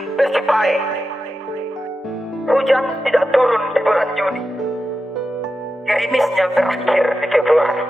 Specify. Hujan tidak turun di bulan Juni. Gerimisnya berakhir di Februari.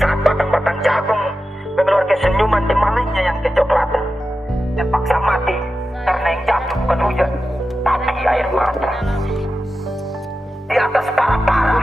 Saat batang-batang jagung mengeluarkan senyuman di malainya yang kecoklatan. Dan paksa mati karena yang jatuh bukan hujan, tapi air mata. Di atas para-para,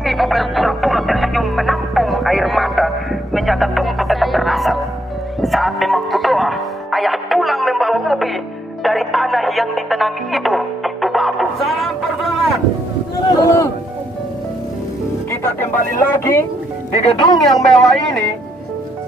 ibu berpura yang ditanami ibu di Tubabu. Salam perjuangan. Kita kembali lagi di gedung yang mewah ini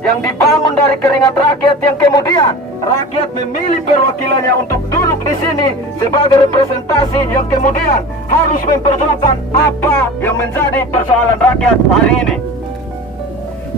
yang dibangun dari keringat rakyat yang kemudian rakyat memilih perwakilannya untuk duduk di sini sebagai representasi yang kemudian harus memperjuangkan apa yang menjadi persoalan rakyat hari ini.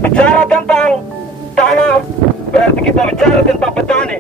Bicara tentang tanah berarti kita bicara tentang petani.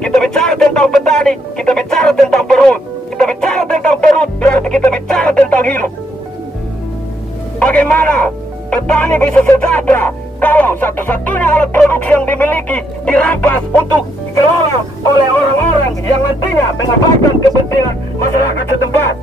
Kita bicara tentang petani, kita bicara tentang perut. Kita bicara tentang perut berarti kita bicara tentang hidup. Bagaimana petani bisa sejahtera kalau satu-satunya alat produksi yang dimiliki dirampas untuk dikelola oleh orang-orang yang nantinya mengabaikan kepentingan masyarakat setempat.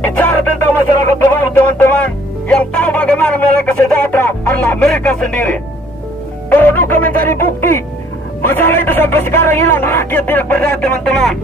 Bicara tentang masyarakat bawah teman-teman yang tahu bagaimana mereka sejahtera adalah mereka sendiri. Produk menjadi bukti masalah itu sampai sekarang hilang rakyat tidak percaya teman-teman.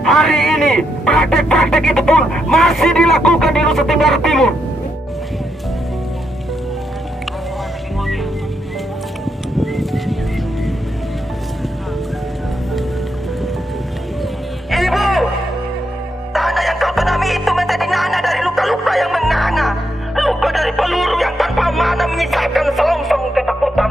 Hari ini praktek-praktek itu pun masih dilakukan di Nusa Tenggara Timur.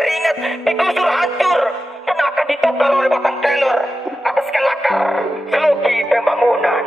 Keringat digusur hancur dan akan ditukar oleh batang telur atas kelakar selogi pembangunan.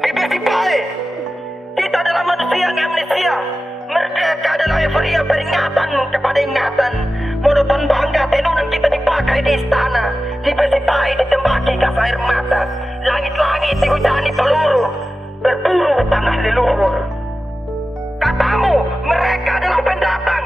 Bibir baik, kita adalah manusia yang amnesia. Merdeka adalah euforia peringatan kepada ingatan. Monoton bangga tenunan kita dipakai di istana. Diversitai ditembaki gas air mata. Langit-langit dihujani peluru. Berburu tanah leluhur. Katamu, mereka adalah pendatang.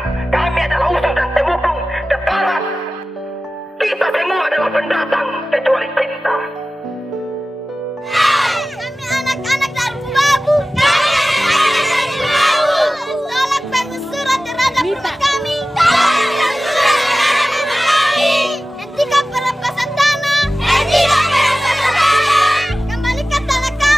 pedala o soldado.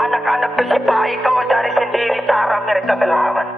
Anak-anak bersipai kau cari sendiri cara mereka melawan.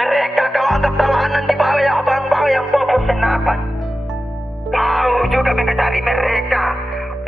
Mereka kau anggap tawanan di bawah abang-abang yang bobo senapan. Kau juga mengajari mereka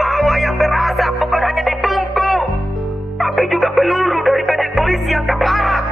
bahwa yang berasap bukan hanya di tungku, tapi juga peluru dari badan polisi yang keparat.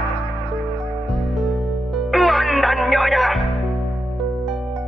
Tuan dan Nyonya,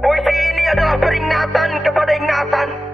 puisi ini adalah peringatan kepada ingatan.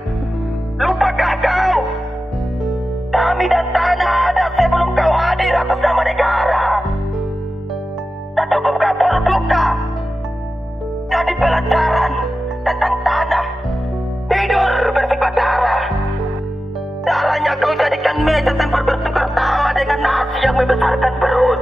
Jadikan meja tempat bertukar tawa dengan nasi yang membesarkan perut.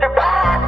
Cepat!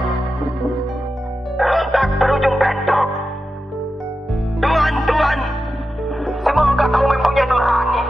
Rontak berujung bentok. Tuan, Tuan, semoga kau mempunyai nurani.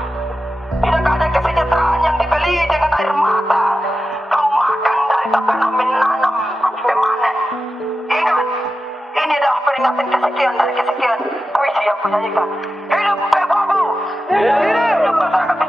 Tidak ada kesejahteraan yang dibeli dengan air mata. Kau makan dari tanah menanam memanen. Ingat, ini adalah peringatan kesekian dari kesekian puisi yang kunyanyikan. Hidup Bebabu! Hidup masyarakat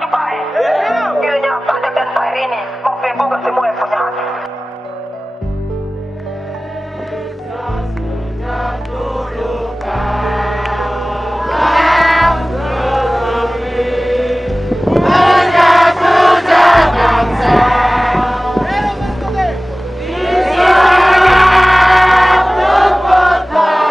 yang punya hati.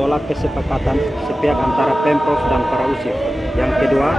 tolak kesepakatan sepihak antara Pemprov dan para usif. Yang kedua,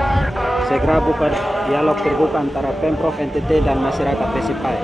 segera buka dialog terbuka antara Pemprov NTT dan masyarakat Pesipai.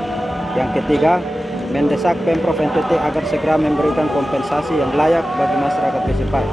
Yang ketiga, mendesak Pemprov NTT agar segera memberikan kompensasi yang layak bagi masyarakat Pesipai.